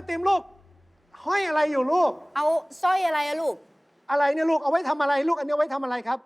ไอติมลูก ห้อยอะไรอยู่ลูก เอาสร้อยอะไรอะลูก อะไรเนี่ยลูกเอาไว้ทำอะไรลูกอันนี้เอาไว้ทำอะไรครับ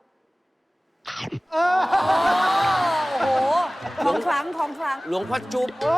เออโอ้โหทองครั้งทองครั้งหลวงพ่อจุ๊บโอ้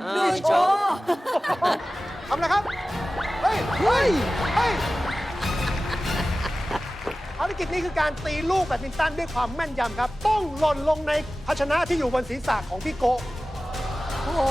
เอดูอโชชอบว์ ทำอะไรครับ เฮ้ย เฮ้ย เฮ้ยภารกิจนี้คือการตีลูกแบดมินตันด้วยความแม่นยำครับ ต้องหล่นลงในภาชนะที่อยู่บนศีรษะของพี่โกะ โอ้โห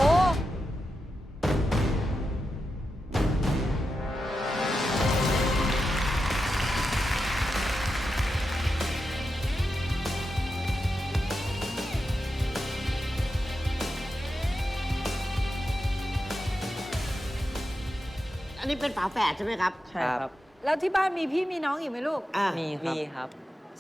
นนี้เป็นฝาแฝดใช่ไหมครับ ใช่ครับ แล้วที่บ้านมีพี่มีน้องอีกไหมลูก อะมีครับ มีครับ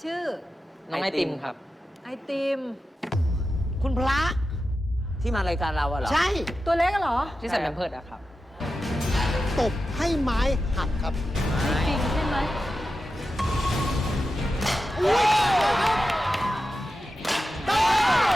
ชื่อน้องไอติมครับ ไอติม คุณพระ ที่มารายการเราอะเหรอใช่ตัวเล็กอะเหรอ ที่ใส่แพมเพิร์ดอะครับ ตบให้ไม้หักครับไม่จริงใช่ไหม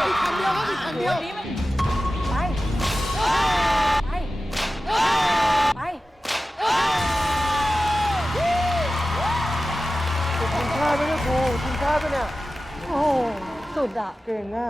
อีกคำเดียวครับอีกคำเดียว วันนี้มัน โอ้โหสุดอะเก่งอะ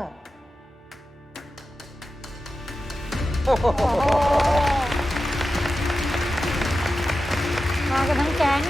มากันทั้งแก๊ง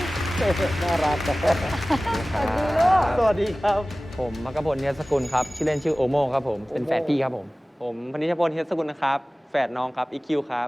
น่ารักสวัสดีลูก สวัสดีครับ ผมมักกพลเนียสกุลครับ ชื่อเล่นชื่อโอโมครับผม เป็นแฝดพี่ครับผม ผมพนิชพลเฮยสกุลนะครับ แฝดน้องครับ EQ ครับ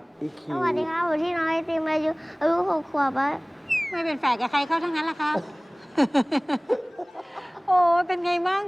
สวัสดีครับผมที่น้องไอติมอายุอายุหกขวบอะไม่เป็นแฝดกับใครเข้าทั้งนั้นล่ะครับ โอ้เป็นไงบ้าง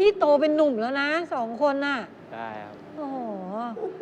นี่โตเป็นหนุ่มแล้วนะสองคนน่ะ ได้ครับ โอ้โห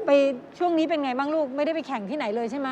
ไปช่วงนี้เป็นไงบ้างลูก ไม่ได้ไปแข่งที่ไหนเลยใช่ไหม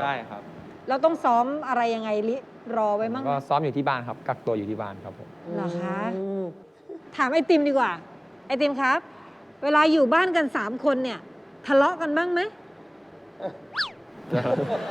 ใช่ครับ เราต้องซ้อมอะไรยังไงลิรอไว้ผมบ้างก็ซ้อมอยู่ที่บ้านครับ กักตัวอยู่ที่บ้านครับผมเหรอคะถามไอติมดีกว่า ไอติมครับ เวลาอยู่บ้านกันสามคนเนี่ย ทะเลาะกันบ้างไหม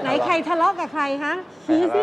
ไหนใครทะเลาะกับใครคะชี้สิ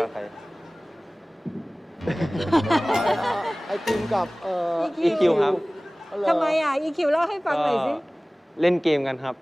ไอติมกับเอ่อ EQ ครับทำไมอะอีคิวเล่าให้ฟังหน่อยสิก็เล่นเกมกันครับ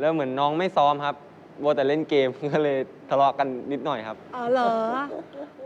แล้วเหมือนน้องไม่ซ้อมครับวัวแต่เล่นเกม ก็เลยทะเลาะกันนิดหน่อยครับ อ๋อเหรอ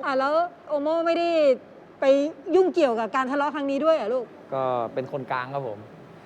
อะแล้วโอโมไม่ได้ไปยุ่งเกี่ยวกับการทะเลาะครั้งนี้ด้วยเหรอลูกก็เป็นคนกลางครับผม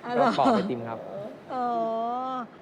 อ๋อเหรก็อปอกไอติมครับ อ๋อ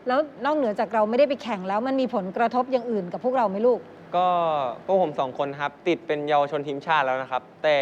แล้วนอกเหนือจากเราไม่ได้ไปแข่งแล้วมันมีผลกระทบอย่างอื่นกับพวกเราไหมลูก ก็พวกผมสองคนครับติดเป็นเยาวชนทีมชาติแล้วนะครับ แต่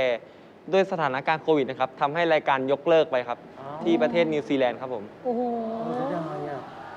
ด้วยสถานการณ์โควิดนะครับทำให้รายการยกเลิกไปครับ ที่ประเทศนิวซีแลนด์ครับผม โอ้โห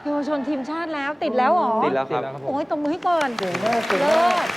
เยาวชนทีมชาติแล้วติดแล้วเหรอ ติดแล้วครับติดแล้วครับผมโอ้ยตบมือให้ก่อนเก่งมากเก่งเลิมากศ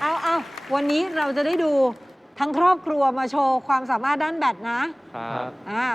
เอาเอาวันนี้เราจะได้ดูทั้งครอบครัวมาโชว์ความสามารถด้านแบดนะ ครับ อ่า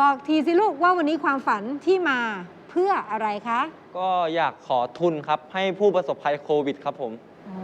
บอกทีสิลูกว่าวันนี้ความฝันที่มาเพื่ออะไรคะก็อยากขอทุนครับ ให้ผู้ประสบภัยโควิดครับผม โอ้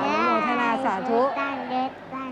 อนุโมทนาสาธุ ตั้งเด็กตั้ง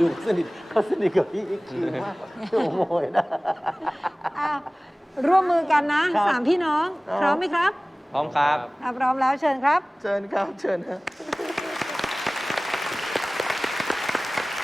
ดูสนิทเขาสนิทกับพี่อีกคิวมากโอ้โหนะอ้าวร่วมมือกันนะครับ สามพี่น้องครับพร้อมไหมครับพร้อมครับอะพร้อมแล้วเชิญครับ เชิญครับ เชิญฮะ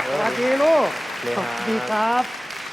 สวัสดีลูกเลยสครับวัสดีครับ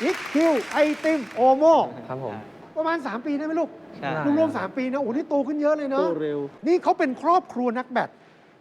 อีกคิวไอติมโอโมครับผม ประมาณ 3 ปีได้ไหมลูกใช่ รวมๆ3ปีนะโอ้โหนี่โตขึ้นเยอะเลยเนาะ โตเร็ว นี่เขาเป็นครอบครัวนักแบด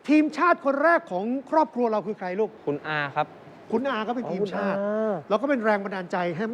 ทีมชาติคนแรกของครอบครัวเราคือใครลูก คุณอาครับ คุณอาก็เป็นทีมชาติอ๋อแล้วก็เป็นแรงบันดาลใจให้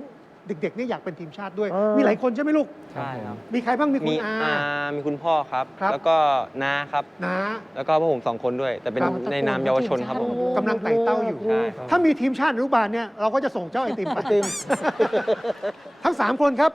เด็กๆเนี่ยอยากเป็นทีมชาติด้วยเออมีหลายคนใช่ไหมลูก ใช่ครับ มีใครบ้างมีคุมีณอา อามีคุณพ่อครับ ครับ แล้วก็น้าครับ นะ แล้วก็พวกผมสองคนด้วย แต่เป็นครับ ในนามเยาวชนครับผม กำลังไต่เต้าอยู่ ใช่ครับ ถ้ามีทีมชาติอนุบาลเนี่ยเราก็จะส่งเจ้าไอติมไป ทั้ง 3 คนครับ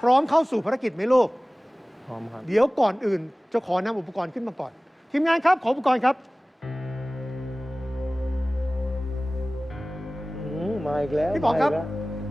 พร้อมเข้าสู่ภารกิจไหมลูก พร้อมครับ เดี๋ยวก่อนอื่น จะขอนำอุปกรณ์ขึ้นมาก่อน ทีมงานครับ ขออุปกรณ์ครับมาอีกแล้วพี่ป๋องครับ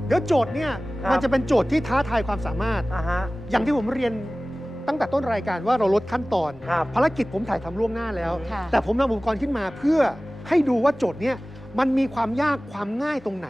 เดี๋ยวโจทย์เนี่ยครับ มันจะเป็นโจทย์ที่ท้าทายความสามารถอ่าฮะ อย่างที่ผมเรียนตั้งแต่ต้นรายการว่าเราลดขั้นตอน ครับ ภารกิจผมถ่ายทำล่วงหน้าแล้ว ค่ะ แต่ผมนำอุปกรณ์ขึ้นมาเพื่อให้ดูว่าโจทย์เนี่ยมันมีความยากความง่ายตรงไหน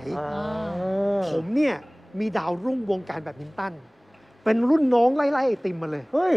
ผมเนี่ยมีดาวรุ่งวงการแบดมินตัน เป็นรุ่นน้องไล่ๆไอติมมาเลย เฮ้ย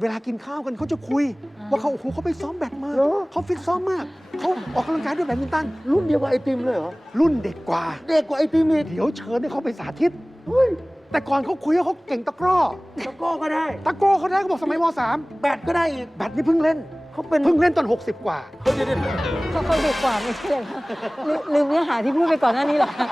เวลากินข้าวกันเขาจะคุย ว่าเขาโอ้โหเขาไปซ้อมแบดมาเหรอ เขาฟิตซ้อมมาก เขาออกกำลังกายด้วยแบดมินตัน รุ่นเดียวกับไอติมเลยเหรอ รุ่นเด็กกว่า เด็กกว่าไอติมอีกเดี๋ยวเชิญให้เขาไปสาธิต เฮ้ยแต่แต่ก่อนเขาคุยว่าเขาเก่งตะกร้อ ตะโก้ก็ได้ ตะกร้อเขาได้เขาบอกสมัยมสามแบตก็ได้อีก แบตนี่เพิ่งเล่น เขาเป็นเพิ่งเล่นตอน 60 กว่าเฮ้ยเดี๋ยวเดี๋ยวเขาเขาเด็กกว่าไม่ใช่เหรอคะลืมลืมเนื้อหาที่พูดไปก่อนหน้านี้เหรอคะ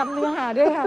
จำเนื้อหาด้วยค่ะ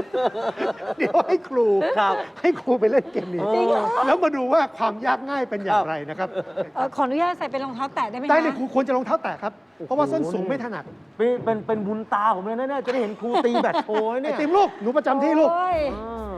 เดี๋ยวให้ครูครับให้ครูไปเล่นเกมนี้จริงเหรอ แล้วมาดูว่าความยากง่ายเป็นอย่างไรนะครับ เอ่อขออนุญาตใส่เป็นรองเท้าแตะได้ไหมคะได้เลยครูควรจะรองเท้าแตะครับ เพราะว่าส้นสูงไม่ถนัดเป็นเป็นเป็นบุญตาผมเลยนะเนี่ยจะได้เห็นครูตีแบตโชว์ไอเนี่ยติมลูกหนูประจำที่ลูก โอ้ยอ่า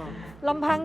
ลำพัง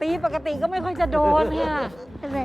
ตีปกติก็ไม่ค่อยจะโดนค่ะไม่เป็นไร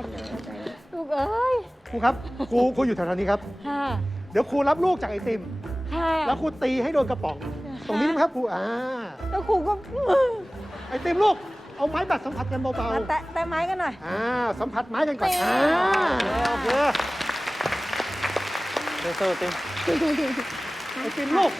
ลูกเอ้ยครูครับ ครูครูอยู่แถวๆนี้ครับ ค่ะเดี๋ยวครูรับลูกจากไอติม ค่ะแล้วครูตีให้โดนกระป๋อง ตรงนี้นะครับครูอ่าแล้วครูก็ไอติมลูก เอาไม้แบตสัมผัสกันเบามาแตะแตะไม้กันหน่อยๆอ่าสัมผัสไม้กันก่อนอ่าโอเคเดซเซอร์ติมไอติมลูก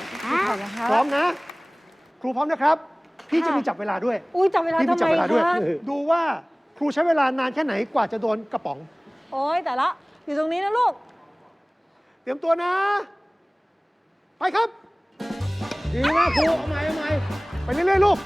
ถอดรองเท้าพร้อมนะ ครูพร้อมนะครับ พี่จะมีจับเวลาด้วย อุ้ยจับเวลาพี่ทำมีจัไมเวลาด้วย คะดูว่าครูใช้เวลานานแค่ไหนกว่าจะโดนกระป๋อง โอ้ยแต่ละ อยู่ตรงนี้นะลูก เตรียมตัวนะ ไปครับ ดีมากครูเอาใหม่เอาใหม่ไปเรื่อยๆลูก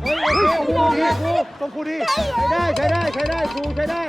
เฮ้ยโอเคคครูรูดีดีคครูรูตรงครูดีใช้ได้ใช้ได้ใช้ได้ครูใช้ได้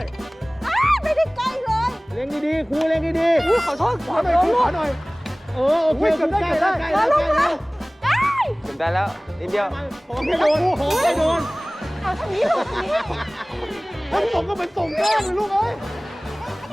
ไม่ได้ใกล้เลยเล่นดีๆครูเล่นดีอุ้ยขอโทษขอหน่อยครูขอหน่อยๆเออโอเคอุ๊ยเกือบได้ใกล้เกือบได้ใกล้แล้วใกล้แล้วเก็บได้แล้วนิดเดียวขอให้โดนขอให้โดนเอาทางนี้ลูกทางนี้ทั้งส่งก็เป็นส่งแก้มเลยลูกเอ้ย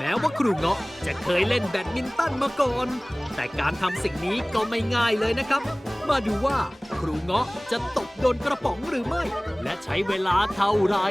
แม้ว่าครูเงาะจะเคยเล่นแบดมินตันมาก่อน แต่การทำสิ่งนี้ก็ไม่ง่ายเลยนะครับ มาดูว่าครูเงาะจะตบโดนกระป๋องหรือไม่ และใช้เวลาเท่าไหร่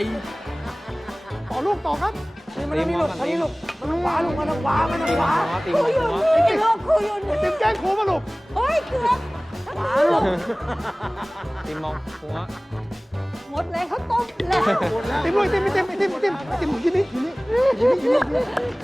ต่อลูกต่อครับมันนี่ลูกมันนี่ลูกมันทางขวาลูกมันทางขวามันทางขวาครูอยู่นี่ลูกครูอยู่นี่เต็มแกล้งครูมาลูกเฮ้ยเกือบขวาลูกติมมองหัวหมดแรงเขาต้ม แล้วเต็มลูกเต็มเต็มเต็มเต็มเต็มอยู่นี่อยู่นี่อยู่นี่อยู่นี่อยู่นี่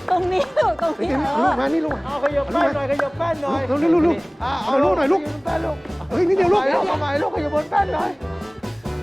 ตรงนี้ลูกตรงเต็นี้มเอลูอกมานี่ลูกเอาขยับแป้นหน่อยขยับแป้นหน่อยลูกลูกลูกอะเอาลูกหน่อยลูกแป้นลูกเฮ้ยนี่เดียวลูกลูกเอาใหม่ลูกขยับบนแป้นหน่อย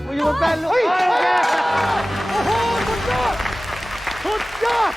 มาอยู่บนแป้นลูกเฮ้ยโอเคโอ้โหสุดยอดสุดยอด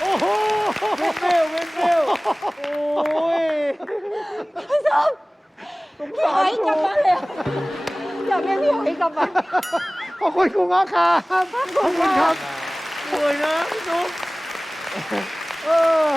โอ้โหเวนเฟลเวนเฟลโอ้ยพี่หอยกลับมาเลยอยากเรียกพี่หอยกลับมา ขอบคุณครูง้อครับขอบคุณครับสวยนะพี่นุ๊กเออ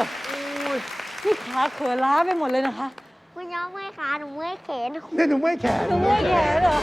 พี่ขาเขินล้าไปหมดเลยนะคะ คุณย้อมเมื่อยขาหนูเมื่อยแขนเนี่ยหนูไม่แขนหนูเมื่อยแขนเหรอ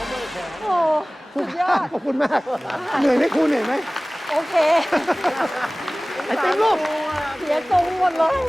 โอ้สุดยอด ขอบคุณมาก เหนื่อยไหมครูเหนื่อยไหมโอเค ไอติมลูก เสียทรงหมดเลย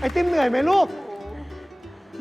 ไอติมเหนื่อยไหมลูก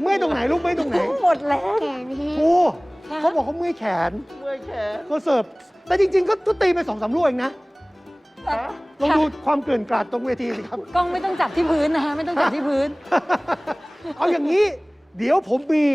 เมื่อยตรงไหนลูกเมื่อยตรงไหน หมดแล้ว แขนที่ ครูเขาบอกเขาเมื่อยแขนเมื่อยแขนเขาเสิร์ฟแต่จริง ๆ ก็ก็ตีไปสองสามลูกเองนะลองดูความเกลื่อนกลาดตรงเวทีสิครับ กล้องไม่ต้องจับที่พื้นนะคะไม่ต้องจับที่พื้น เอาอย่างนี้ เดี๋ยวผมมี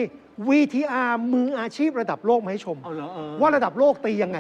VTR มืออาชีพระดับโลกมาให้ชม เอาเหรอเออว่าระดับโลกตียังไง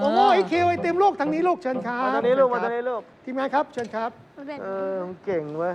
โอ้โหไอคิวไอติมลูกทางนี้ลูกเชิญครับมาตอนนี้ลูกมาเชิตอญนครับนี้ลูกทีมงานครับ เชิญครับมันเป็นเออมันเก่งเว้ย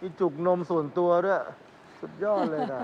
มีจุกนมส่วนตัวด้วย สุดยอดเลยได้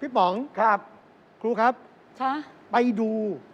พี่ป๋องครับค รูครับ คะไปดู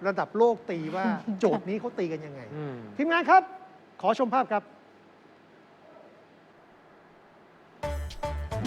ระดับโลกตีว่า โจทย์นี้เขาตีกันยังไง อืมทีมงานครับ ขอชมภาพครับ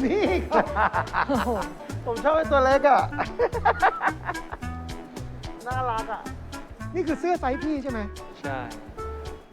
นี่ครับ โอ้โหผมชอบไอ้ตัวเล็กอะ น่ารักอะ นี่คือเสื้อไซส์พี่ใช่ไหมใช่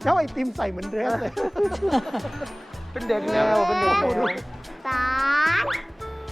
เจ้าไอติมใส่เหมือนเดรสเลย เป็นเด็กแนวเป็นเด็กแนว สาม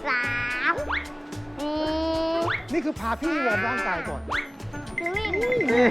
สามสี่ นี่คือพาพี่วอร์มร่างกายก่อนคือวิ่งนี่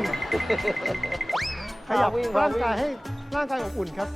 ขยับพาวิ่งร่างพาวิ่งกายให้ร่างกายอบอุ่นครับ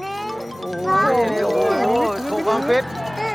หนึ่งโอ้สองโหโอ้โหโชว์ความฟิต ห้า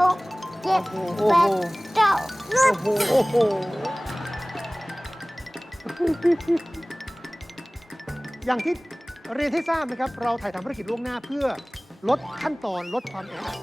หกเจ็ดโอ้แปโหดเก้าสิบโอ้โหโอ้โห อย่างที่เรียนให้ทราบนะครับ เราถ่ายทำภารกิจล่วงหน้าเพื่อลดขั้นตอนลดความแออัด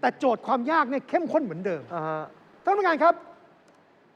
แต่โจทย์ความยากเนี่ยเข้มข้นเหมือนเดิมอ่าฮะท่านผู้การครับ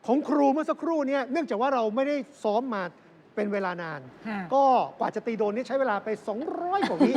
ของครูเมื่อสักครู่เนี่ยเนื่องจากว่าเราไม่ได้ซ้อมมาเป็นเวลานาน ค่ะ ก็กว่าจะตีโดนนี่ใช้เวลาไป 200กว่าวิ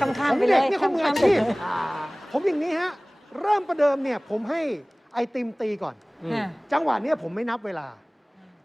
ข้ามขข้ามองไปเลเด็กยเนี่ยเขามืออาไปชีพเลยผมอย่างนี้ฮะ เริ่มประเดิมเนี่ย ผมให้ไอติมตีก่อนค่ะ จังหวะเนี้ยผมไม่นับเวลา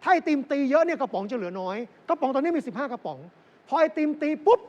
ถ้าไอติมตีเยอะเนี่ยกระป๋องจะเหลือน้อย กระป๋องตอนนี้มี 15 กระป๋อง พอไอติมตีปุ๊บ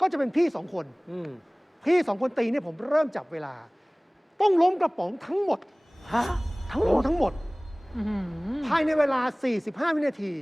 ก็จะเป็นพี่สองคน อืม พี่สองคนตีเนี่ยผมเริ่มจับเวลา ต้องล้มกระป๋องทั้งหมดฮะทั้งหลมงดทั้งหมด อื้อหือภายในเวลา 45 วินาที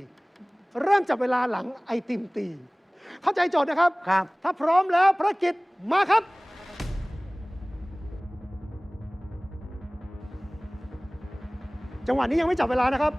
เริ่มจับเวลาหลังไอติมตี เข้าใจโจทย์นะครับ ครับ ถ้าพร้อมแล้วภารกิจมาครับ จังหวะนี้ยังไม่จับเวลานะครับ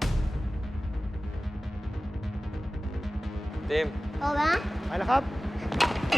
ติม โอ้ไหมไปแล้วครับ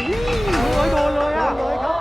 อุ้ยโดนเลยอะโดนเลยครับ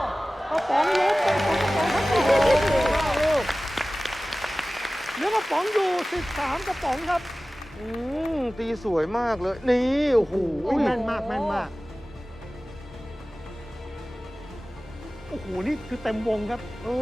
กระป๋องล้มไปสองกระป๋องครับเหลือกระป๋องอยู่ 13 กระป๋องครับ อืมตีสวยมากเลย นี่โอ้โหอุ้ยแม่นมากแม่นมาก โอ้โห นี่คือเต็มวงครับโอ้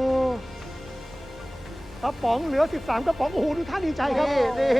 กระป๋องเหลือ 13 กระป๋อง โอ้โห ดูท่าดีใจครับ นี่นี่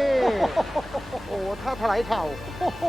โอ้โหถ้าถลายเข่าโอ้โห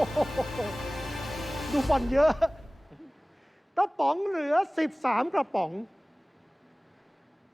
ดูบอลเยอะ กระป๋องเหลือ 13 กระป๋อง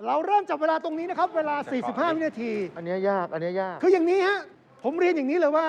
เราเริ่มจับเวลาตรงนี้นะครับ เวลา 45 วินาที อันเนี้ยยากอันเนี้ยยาก คืออย่างนี้ฮะ ผมเรียนอย่างนี้เลยว่า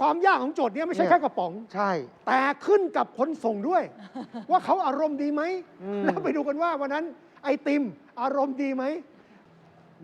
ความยากของโจทย์เนี้ไม่ใช่เนี่ย แค่กระป๋อง ใช่ แต่ขึ้นกับคนส่งด้วย ว่าเขาอารมณ์ดีไหม อืม แล้วไปดูกันว่าวันนั้นไอติมอารมณ์ดีไหม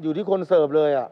อยู่ที่คนเสิร์ฟเลยอะ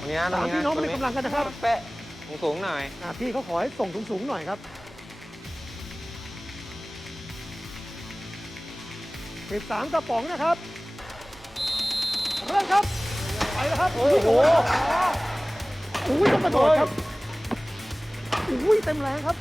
ตรงนี้นะตรสามงนี้พี่นะน้องตรเป็นงนี้กำลังกันนะครับแปะสูงๆหน่อยอะพี่เขาขอให้ส่งสูงๆหน่อยครับ13กระป๋องนะครับ เริ่มครับ ไปแล้วครับ โอ้โหอุ้ยต้องกระโดดครับอุ้ยเต็มแรงครับ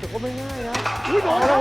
แต่ก็ไม่ง่ายนะอุ้ยโดนครับ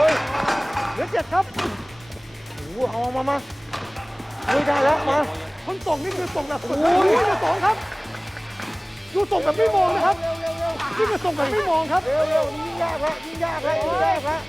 เหลือเจ็ดครับโอ้โหเอามามาไม่ได้แล้วมาคนส่งนี่คือส่งแบบโอ้ยดูสองครับ ดูส่งแบบไม่มองนะครับนี่คือส่งแบบไม่มองครับเร็วเร็วยิ่งยากแล้วยิ่งยากแล้วยิ่งยากแล้ว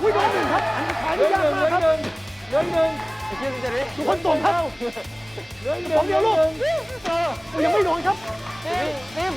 อุ้ยโดนหนึ่งครับอันสุดท้ายเหลืนี่อยากหนึ่งเหลืมาอกครับหนึ่งเหลือหนึ่งไอ้เชี่ยจะได้ทุกคนส่งครับเหลือหนึ่งของเดียวลูกเออโอ้ยยังไม่โดนครับนิ่ม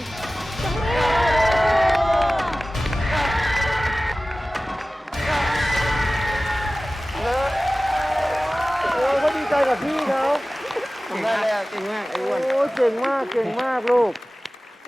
โอ้ยเขาดีใจกับพี่เขา ได้เลยอะเก่งมากไอ้อ้วนโอ้ยเก่งมากเก่งมากลูก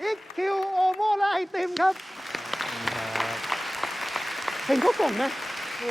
อีกคิวโอโมและไอติมครับเห็นเขาส่งไหม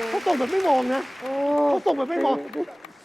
เขาส่งแบบไม่มองนะโอ้เขาส่งแบบไม่มอง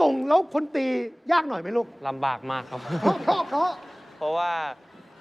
ส่งแล้วคนตียากหน่อยไหมลูกลำบากมากครับเพราะเพราะเพราะเพราะว่า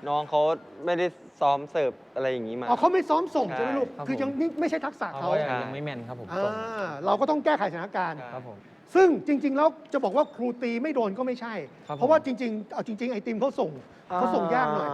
น้องเขาไม่ได้ซ้อมเสิร์ฟอะไรอย่างนี้มาอ๋อเขาไม่ซ้อมส่งใช่ไหมลูกครับคือยังผมนี่ไม่ใช่ทักษะเขาเขาก็ใช่ยังไม่แม่นครับผมอ่ส่งาเราก็ต้องแก้ไขสถานการณ์ครับผม ซึ่งจริง ๆ แล้วจะบอกว่าครูตีไม่โดนก็ไม่ใช่ ครับผมเพราะว่าจริงๆเอาจริง ๆ ไอติมเขาส่งเขาส่งยากหน่อย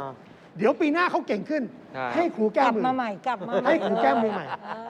เดี๋ยวปีหน้าเขาเก่งขึ้น ใช่ ให้ครูกแก้ลับมือมาใหม่กลับมาใหม่ให้ครูแก้มือใหม่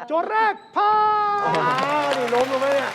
โจทย์แรกพาอ้าวนี่ล้มลงไหมเนี่ย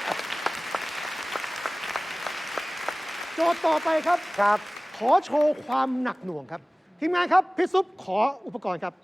โจทย์ต่อไปครับ ครับ ขอโชว์ความหนักหน่วงครับ ทีมงานครับพี่ซุปขออุปกรณ์ครับ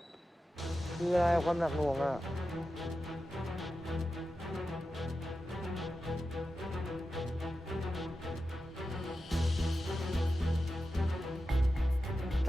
คืออะไรความหนักหน่วงอะ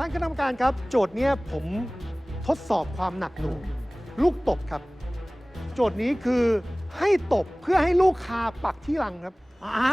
ท่านคณะกรรมการครับ โจทย์เนี้ยผมทดสอบความหนักหน่วงลูกตบครับ โจทย์นี้คือให้ตบเพื่อให้ลูกคาปักที่รังครับอ่า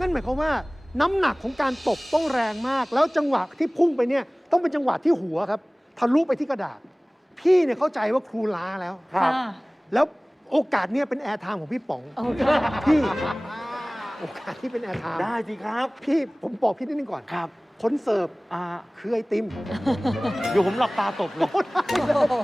นั่นหมายความว่าน้ำหนักของการตบต้องแรงมาก แล้วจังหวะที่พุ่งไปเนี่ยต้องเป็นจังหวะที่หัวครับทะลุไปที่กระดาษ พี่เนี่ยเข้าใจว่าครูล้าแล้ว ครับอ่าแล้วโอกาสเนี่ยเป็นแอร์ไทม์ของพี่ป๋องโอเค พี่โอกาสที่เป็นแอร์ไทม์ได้สิครับ พี่ผมบอกพี่นิดนึงก่อน ครับ คนเสิร์ฟอ่าคือไอติมเดี๋ยวผมหลับตาตบเลย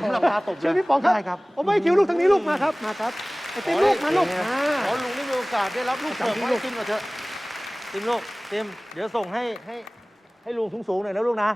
ผมหลับตาตบเลยเชิญพี่ป๋องครับได้ครับผมไม่คิวลูกทางนี้ลูกมาครับมาครับไอติมลูกมาลูกอ่าขอลุงได้มีโอกาสได้รับลูกเสิร์ฟจับให้ลูกติมก่อนเถอะติมลูกติมเดี๋ยวส่งให้ให้ให้ลุงสูงๆหน่อยนะลูกนะ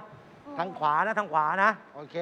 ทางขวานะทางขวานะ โอเค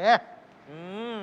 อืม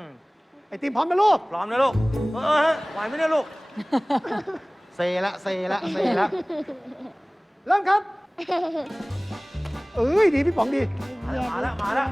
ไอติมพร้อมไหมลูกพร้อมนะลูก เออเออไหวไหมเนี่ยลูก เซละเซละเซละ เริ่มครับ เอ้ยดีพี่ป๋องดีมาแล้วมาแล้ว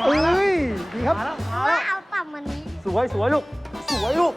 เอ้ยดีครับ มาแล้วเพมาราะแล้ว่าวเอาต่ำมันนี้สวยสวยลูก สวยลูก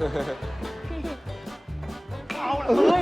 เอ้ย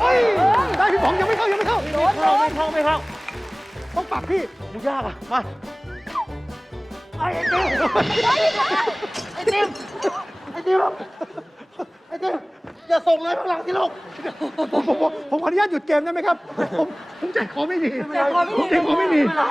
เอ้ยได้พี่ป๋องยังไม่เข้ายังไม่เข้าไม่เข้าไม่เข้าไม่เข้าต้องปักพี่มันยากอะ มาไอติมไอ้ติมไอ้ติม ไอ้ติมอย่าส่งเลยข้างหลังที่ลูกผมผมผมผมขออนุญาตหยุดเกมได้ไหมครับ ผมผมใจคอไม่ดีใจคอไม่ดีผมใจคอไม่ดี ไม่เป็นไร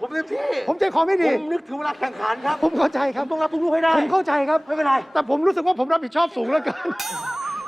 ผมเต็มที่ผมใจคอไม่ผดีมนึกถึงเวลาแข่งขันครับ ผมเข้าใจครับ ต้องรับทุกลูกให้ได้ ผมเข้าใจครับ ไม่เป็นไร แต่ผมรู้สึกว่าผมรับผิดชอบสูงเหลือเกิน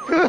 คือ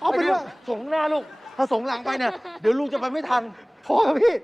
เอาเป็นว่าส่งหน้าลูก ถ้าส่งหลังไปเนี่ย เดี๋ยวลูกจะไปไม่ทัน พอเถอะพี่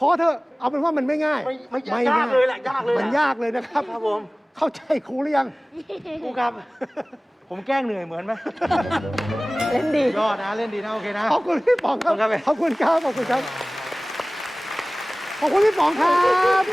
พอเถอะ เอาเป็นว่ามันไม่ง่าย ไม่ไม่ยากเลยแหละยากเลยแหละมันยากเลยนะครับ ครับผม เข้าใจครูหรือยัง ครูครับ ผมแกล้งเหนื่อยเหมือนไหมเล่นดี ยอดนะเล่นดีนะโอเคนะ ขอบคุณพี่ป๋องครับ ขอบคุณครับ ขอบคุณครับ ขอบคุณครับ ขอบคุณพี่ป๋องครับ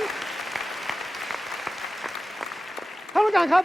ท่านผู้การครับ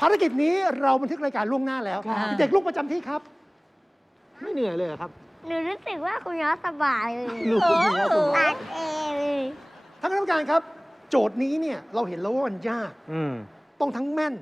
ภารกิจนี้เราบันทึกรายการล่วงหน้าแล้ว ครับ เด็กลูกประจำที่ครับ ไม่เหนื่อยเลยเหรอครับหนูรู้สึกว่าคุณย้อสบายเลยลูกคุณครับผมตัดเอเลยท่านคณะกรรมการครับ โจทย์นี้เนี่ยเราเห็นแล้วว่ามันยาก อืม ต้องทั้งแม่น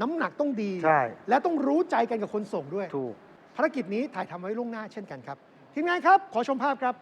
น้ำหนักต้องดี ใช่ และต้องรู้ใจกันกับคนส่งด้วย ถูก ภารกิจนี้ถ่ายทำไว้ล่วงหน้าเช่นกันครับ ทีมงานครับ ขอชมภาพครับ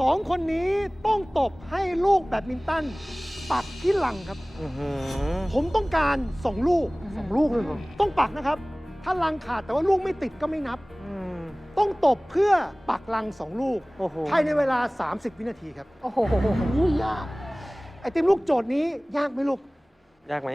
สองคนนี้ต้องตบให้ลูกแบดมินตันปักที่หลังครับ อื้อหือผมต้องการสองลูก สองลูกเลยเหรอต้องปักนะครับ ถ้าลังขาดแต่ว่าลูกไม่ติดก็ไม่นับ อืมต้องตบเพื่อปักลังสองลูก โอ้โหภายในเวลา 30 วินาทีครับโอ้โหยาก ไอติมลูกโจทย์นี้ยากไหมลูก ยากไหม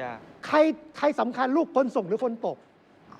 ยาก ใครใครสำคัญลูกคนส่งหรือคนตบ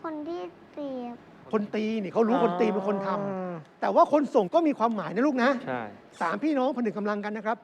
คนที่เสียบคนตีนี่เขารู้คนตีเป็นคนทำแต่ว่าคนส่งก็มีความหมายนะลูกนะใช่ สามพี่น้องผนึกกำลังกันนะครับ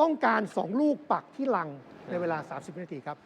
ต้องการสองลูกปักที่ลังในเวลา 30วินาทีครับ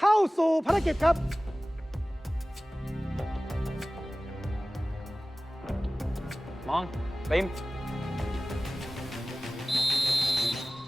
เข้าสู่ภารกิจครับ มองติม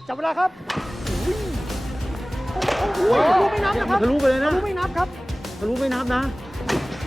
จับเวลาครับอุ้ย โอ้โหทะลุไม่นับนะครับทะลุไปเลยนะ ทะลุไม่นับครับทะลุไม่นับนะ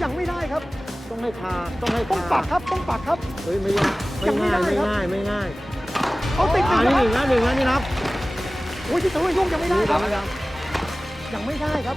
ยังไม่ได้ครับ ต้องให้คาต้องให้ต้องคาปักครับต้องปักครับ เฮ้ยไม่ยากยัไม่งไม่ง่ายได้ไม่ครับง่ายไม่ง่ายเขาติดหอ่านึ่งนี่นะหนึ่งนะหนึ่งนะนี่นับโอ้ยที่ทะลุลูกยังไม่ได้ครับ ยังไม่ได้ครับ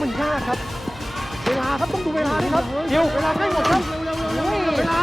มันยากครับ เวลาครับต้องดูเวลาด้วยครับเวลาใกล้หมดครับเวลา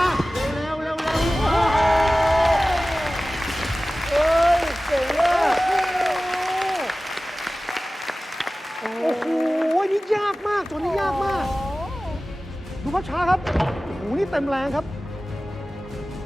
ากมากตัวนี้ยากมาก ดูภาพช้าครับโอ้โหนี่เต็มแรงครับ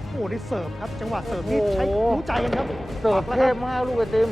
โอ้โหนี่เสิร์ฟครับ จังหวะเสิร์ฟนี่ใช้รู้ใจกันครับเสิร์ฟปักเทแล้วคพบมากลูกไอติม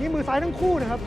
นี่มือซ้ายทั้งคู่นะครับ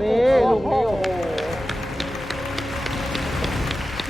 นี่ลูกนี้โอ้โห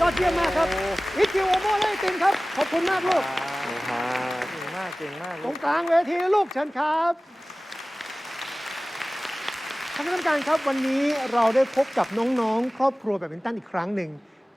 ยอดเยี่ยมมากครับวิคิวโอโม่และไอติมครับ ขอบคุณมากลูก เก่งมากเก่งมากตรงกลางเวทีลูกเชิญครับ ท่านคณะกรรมการครับวันนี้เราได้พบกับน้องๆ ครอบครัวแบบมินตันอีกครั้งหนึ่ง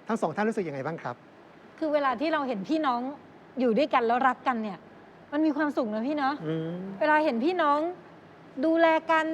ทั้งสองท่านรู้สึกยังไงบ้างครับ คือเวลาที่เราเห็นพี่น้องอยู่ด้วยกันแล้วรักกันเนี่ย มันมีความสุขนะพี่เนาะอืมเวลาเห็นพี่น้องดูแลกัน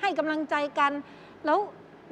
ให้กำลังใจกัน แล้ว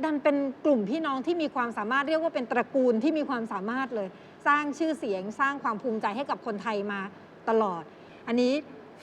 ดันเป็นกลุ่มพี่น้องที่มีความสามารถเรียกว่าเป็นตระกูลที่มีความสามารถเลย สร้างชื่อเสียงสร้างความภูมิใจให้กับคนไทยมาตลอด อันนี้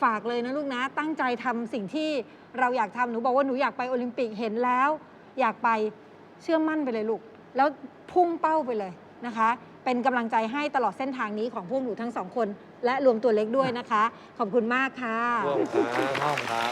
ฝากเลยนะลูกนะ ตั้งใจทำสิ่งที่เราอยากทำหนูบอกว่าหนูอยากไปโอลิมปิกเห็นแล้ว อยากไปเชื่อมั่นไปเลยลูก แล้วพุ่งเป้าไปเลยนะคะ เป็นกำลังใจให้ตลอดเส้นทางนี้ของพวกหนูทั้งสองคน และรวมตัวเล็กด้วยนะคะ ขอบคุณมากค่ะร่วมครับห้องครับ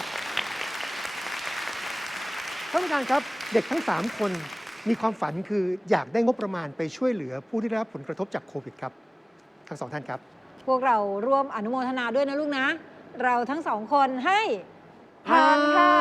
ท่านผู้การครับเด็กทั้ง 3 คนมีความฝันคืออยากได้งบประมาณไปช่วยเหลือผู้ที่ได้รับผลกระทบจากโควิดครับ ทั้งสองท่านครับ พวกเราร่วมอนุโมทนาด้วยนะลูกนะ เราทั้งสองคนให้ผ่านค่ะ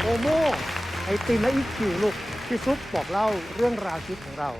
โอโม่ไอติมและอีคิวลูกพี่ซุปบอกเล่าเรื่องราวชีวิตของเรา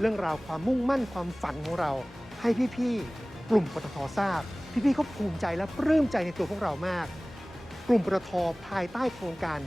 เรื่องราวความมุ่งมั่นความฝันของเรา ให้พี่ๆกลุ่มปตททราบ พี่ๆเขาภูมิใจและปลื้มใจในตัวพวกเรามาก กลุ่มปตทภายใต้โครงการ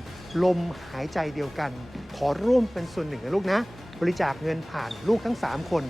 ลมหายใจเดียวกัน ขอร่วมเป็นส่วนหนึ่งนะลูกนะ บริจาคเงินผ่านลูกทั้ง 3 คน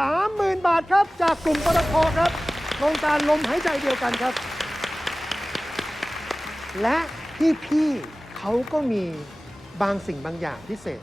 30,000 บาทครับ จากกลุ่มปตทครับ โครงการลมหายใจเดียวกันครับ และพี่ๆเขาก็มีบางสิ่งบางอย่างพิเศษ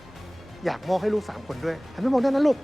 อยากมอบให้ลูก 3 คนด้วยทำให้มองด้านนั้นลูก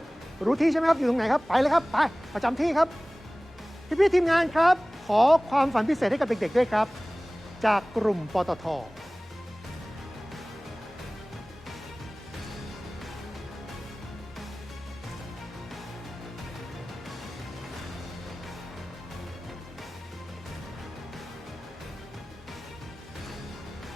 รู้ที่ใช่ไหมครับ อยู่ตรงไหนครับ ไปเลยครับ ไป ประจำที่ครับ พี่ๆทีมงานครับ ขอความฝันพิเศษให้กับเด็กๆด้วยครับ จากกลุ่มปตท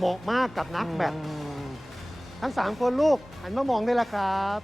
เหมาะมากกับนักแบดทั้ง 3 คนลูกหันมามองได้แล้วครับ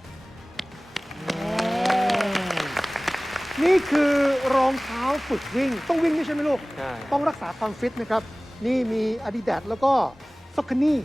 นี่คือรองเท้าฝึกวิ่ง ต้องวิ่งด้วยใช่ไหมลูก ใช่ ต้องรักษาความฟิตนะครับ นี่มี Adidas แล้วก็ซ็อกคนี่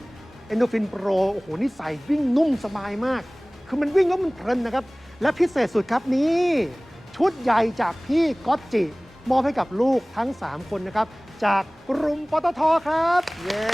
เอนโดฟินโปรโอ้โห นี่ใส่วิ่งนุ่มสบายมาก คือมันวิ่งแล้วมันเพลินนะครับ และพิเศษสุดครับนี่ ชุดใหญ่จากพี่ก๊อตจิ มอบให้กับลูกทั้ง 3 คนนะครับ จากกลุ่มปตทครับ เย้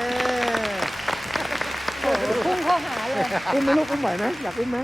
พุ่งเข้าหาเลยอุ้มไหมลูกอุ้มไหวไหมอยากอุ้มไหม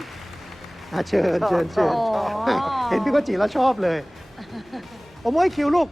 อะเชิญเชิญเชิญโอ้เห็นพี่ก๊อตจิแล้วชอบเลยโอโมยคิวลูก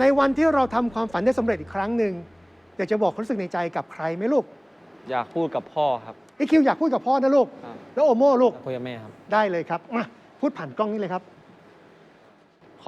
ในวันที่เราทำความฝันได้สำเร็จอีกครั้งหนึ่งอยากจะบอกความรู้สึกในใจกับใครไหมลูกอยากพูดกับพ่อครับ ไอคิวอยากพูดกับพ่อนะลูกครับแล้วโอโม่ลูก คุยกับแม่ครับ ได้เลยครับมาพูดผ่านกล้องนี้เลยครับ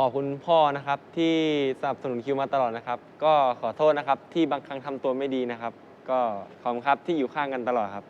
ขอบคุณพ่อนะครับที่สนับสนุนคิวมาตลอดนะครับ ก็ขอโทษนะครับที่บางครั้งทำตัวไม่ดีนะครับ ก็ขอบคุณครับที่อยู่ข้างกันตลอดครับ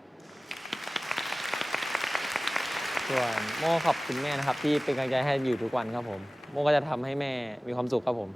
ส่วนโม่ขอบคุณแม่นะครับ ที่เป็นกำลังใจให้อยู่ทุกวันครับผม โม่ก็จะทำให้แม่มีความสุขครับผม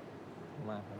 มากครับ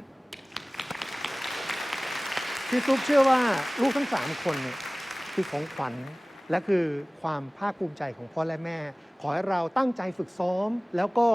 พี่ซุปเชื่อว่าลูกทั้งสามคนเนี่ยคือของขวัญและคือความภาคภูมิใจของพ่อและแม่ ขอให้เราตั้งใจฝึกซ้อมแล้วก็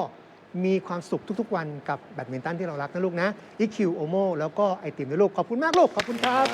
มีความสุขทุกๆ วันกับแบดมินตันที่เรารักนะลูกนะอีคิวโอโมแล้วก็ไอติมนะลูกขอบคุณมากลูกขอบคุณครับ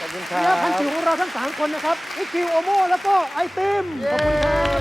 ขอบคุณครับเนี่ยพันจิ๋วของเราทั้ง3คนนะครับอีคิวโอโมแล้วก็ไอติมขอบคุณครับ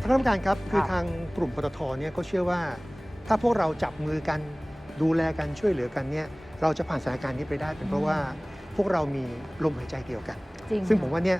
ท่านผู้การครับ คือทางกลุ่มปตทเนี่ยเขาเชื่อว่า ถ้าพวกเราจับมือกันดูแลกันช่วยเหลือกันเนี่ย เราจะผ่านสถานการณ์นี้ไปได้เป็นเพราะว่าพวกเรามีลมหายใจเดียวกัน จริงซึ่งผมว่าเนี่ย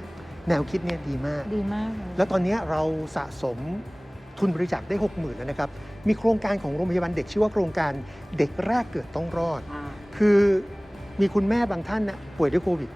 แนวคิดเนี่ยดีมาก ดีมากเลยแล้วตอนนี้เราสะสมทุนบริจาคได้ 6 0,000แล้วนะครับ มีโครงการของโรงพยาบาลเด็กชื่อว่าโครงการเด็กแรกเกิดต้องรอดคือมีคุณแม่บางท่านน่ะป่วยด้วยโควิด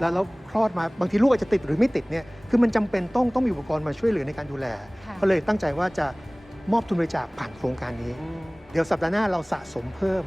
แล้วแล้วคลอดมาบางทีลูกอาจจะติดหรือไม่ติดเนี่ยคือมันจำเป็นต้องต้องมีอุปกรณ์มาช่วยเหลือในการดูแล ค่ะก็เลยตั้งใจว่าจะมอบทุนบริจาคผ่านโครงการนี้เดี๋ยวสัปดาห์หน้าเราสะสมเพิ่ม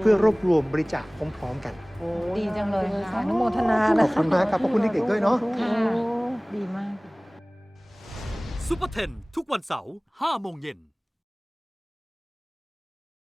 เพื่อรวบรวมบริจาคพร้อมๆกัน ดีจังเลยค่ะอนุโมทนาขเลอยบคุณมากครับขอบคุณเด็กๆด้วยเนาะ ค่ะดีมาก ซุปเปอร์เทนทุกวันเสาร์5โมงเย็น